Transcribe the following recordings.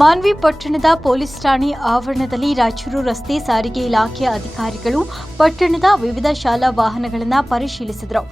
ಮಾನ್ವಿ ಪಟ್ಟಣದ ಪೊಲೀಸ್ ಠಾಣೆ ಆವರಣದಲ್ಲಿ ರಾಯಚೂರು ರಸ್ತೆ ಸಾರಿಗೆ ಇಲಾಖೆಯ ಅಧಿಕಾರಿಗಳು ಪಟ್ಟಣದ ವಿವಿಧ ಶಾಲಾ ವಾಹನಗಳನ್ನು ಪರಿಶೀಲಿಸಿದರು.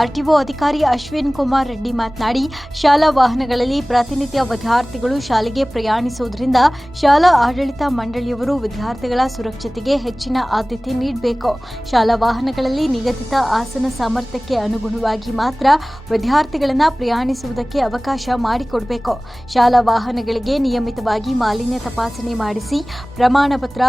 ಆರ್ಟಿಒ ಅಧಿಕಾರಿ ಅಶ್ವಿನ್ ಕುಮಾರ್ ರೆಡ್ಡಿ ಮಾತನಾಡಿ, ಶಾಲಾ ವಾಹನಗಳಲ್ಲಿ ಪ್ರತಿನಿತ್ಯ ವಿದ್ಯಾರ್ಥಿಗಳು ಶಾಲೆಗೆ ಪ್ರಯಾಣಿಸುವುದರಿಂದ ಶಾಲಾ ಆಡಳಿತ ಮಂಡಳಿಯವರು ವಿದ್ಯಾರ್ಥಿಗಳ ಸುರಕ್ಷತೆಗೆ ಹೆಚ್ಚಿನ ಆದ್ಯತೆ ನೀಡಬೇಕು. ಶಾಲಾ ವಾಹನಗಳಲ್ಲಿ ನಿಗದಿತ ಆಸನ ಸಾಮರ್ಥ್ಯಕ್ಕೆ ಅನುಗುಣವಾಗಿ ಮಾತ್ರ ವಿದ್ಯಾರ್ಥಿಗಳನ್ನು ಪ್ರಯಾಣಿಸುವುದಕ್ಕೆ ಅವಕಾಶ ಮಾಡಿಕೊಡಬೇಕು. ಶಾಲಾ ವಾಹನಗಳಿಗೆ ನಿಯಮಿತವಾಗಿ ಮಾಲಿನ್ಯ ತಪಾಸಣೆ ಮಾಡಿಸಿ ಪ್ರಮಾಣ ಪತ್ರ,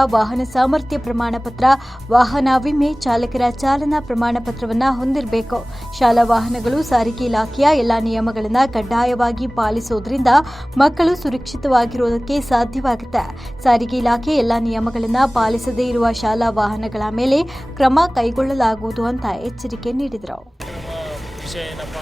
ವಾಹನ ಸಾಮರ್ಥ್ಯ ಪ್ರಮಾಣ ಪತ್ರ, ವಾಹನ ವಿಮೆ ಚಾಲಕರ ಚಾಲನಾ ಪ್ರಮಾಣ ಪತ್ರವನ್ನು ಹೊಂದಿರಬೇಕು. ಶಾಲಾ ವಾಹನಗಳು, ಸಾರಿಗೆ ಇಲಾಖೆಯ ಎಲ್ಲ ನಿಯಮಗಳನ್ನು ಕಡ್ಡಾಯವಾಗಿ ಪಾಲಿಸುವುದರಿಂದ ಮಕ್ಕಳು ಸುರಕ್ಷಿತವಾಗಿರುವುದಕ್ಕೆ ಸಾಧ್ಯವಾಗುತ್ತೆ. ಸಾರಿಗೆ ಇಲಾಖೆ ಎಲ್ಲ ನಿಯಮಗಳನ್ನು ಪಾಲಿಸದೇ ಇರುವ ಶಾಲಾ ವಾಹನಗಳ ಮೇಲೆ ಕ್ರಮ ಕೈಗೊಳ್ಳಲಾಗುವುದು ಅಂತ ಎಚ್ಚರಿಕೆ ನೀಡಿದರು. ವಿಷಯ ಏನಪ್ಪ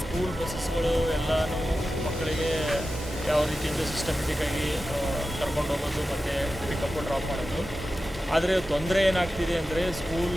ಸ್ಕೂಲ್ ಬಸ್ಸಸ್ಗಳು ಎಲ್ಲನೂ ಮಕ್ಕಳಿಗೆ ಯಾವ ರೀತಿಯಿಂದ ಸಿಸ್ಟಮೆಟಿಕ್ಕಾಗಿ ಕರ್ಕೊಂಡು ಹೋಗೋದು ಮತ್ತು ಪಿಕಪ್ ಡ್ರಾಪ್ ಮಾಡೋದು. ಆದರೆ ತೊಂದರೆ ಏನಾಗ್ತಿದೆ ಅಂದರೆ ಸ್ಕೂಲ್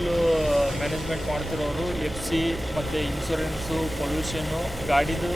ಮ್ಯಾನೇಜ್ಮೆಂಟ್ ಮಾಡ್ತಿರೋರು ಎಫ್ ಸಿ ಮತ್ತು ಇನ್ಶೂರೆನ್ಸು ಪೊಲ್ಯೂಷನ್ನು ಗಾಡಿದು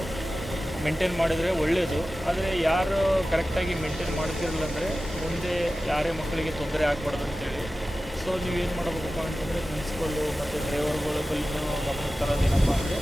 ಮೇಂಟೈನ್ ಮಾಡಿದರೆ ಒಳ್ಳೆಯದು ಆದರೆ ಯಾರು ಕರೆಕ್ಟಾಗಿ ಮೇಂಟೈನ್ ಮಾಡ್ತಿರಲ್ಲ ಅಂದರೆ ಮುಂದೆ ಯಾರೇ ಮಕ್ಕಳಿಗೆ ತೊಂದರೆ ಆಗಬಾರ್ದು ಅಂತೇಳಿ. ಸೊ ನೀವೇನು ಮಾಡಬೇಕಪ್ಪ ಅಂತಂದರೆ ಪ್ರಿನ್ಸಿಪಲ್ಲು ಮತ್ತು ಡ್ರೈವರ್ಗಳು ಬಲ್ಲಿನೂ ಗಮನ ತರೋದೇನಪ್ಪ ಅಂದರೆ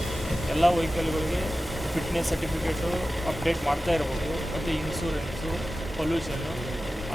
ಎಲ್ಲ ವೆಹಿಕಲ್ಗಳಿಗೆ ಫಿಟ್ನೆಸ್ ಸರ್ಟಿಫಿಕೇಟು ಅಪ್ಡೇಟ್ ಮಾಡ್ತಾ ಇರ್ಬೋದು. ಮತ್ತು ಇನ್ಸೂರೆನ್ಸು ಪೊಲ್ಯೂಷನ್ನು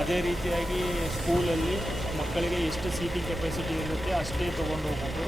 ಅದೇ ರೀತಿಯಾಗಿ ಸ್ಕೂಲಲ್ಲಿ ಮಕ್ಕಳಿಗೆ ಎಷ್ಟು ಸೀಟಿಂಗ್ ಕೆಪಾಸಿಟಿ ಇರುತ್ತೆ ಅಷ್ಟೇ ತೊಗೊಂಡು ಹೋಗ್ಬೋದು.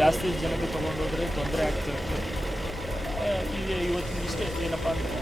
ಜಾಸ್ತಿ ಜನಕ್ಕೆ ತೊಗೊಂಡು ಹೋದರೆ ತೊಂದರೆ ಆಗ್ತಿರುತ್ತೆ ಈಗ ಇವತ್ತಿನ ಇಷ್ಟೇ ಏನಪ್ಪ ಅಂದರೆ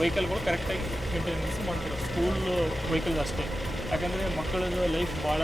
ವೆಹಿಕಲ್ಗಳು ಕರೆಕ್ಟಾಗಿ ಮೇಂಟೆನೆನ್ಸ್ ಮಾಡ್ತಾರೆ ಸ್ಕೂಲ್ ವೆಹಿಕಲ್ಸ್ ಅಷ್ಟೇ. ಯಾಕಂದರೆ ಮಕ್ಕಳದ್ದು ಲೈಫ್ ಭಾಳ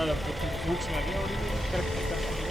ಸೂಕ್ಷ್ಮವಾಗಿ ಅವರಿಗೆ ಕರೆಕ್ಟಾಗಿ ಕರ್ಕೊಂಡು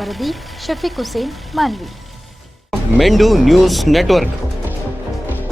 ವರದಿ ಶಫೀಕ್ ಹುಸೇನ್ ಮಾನ್ವಿ. ಮೆಂಡು ನ್ಯೂಸ್ ನೆಟ್ವರ್ಕ್.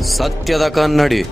ಸತ್ಯದ ಕನ್ನಡಿ.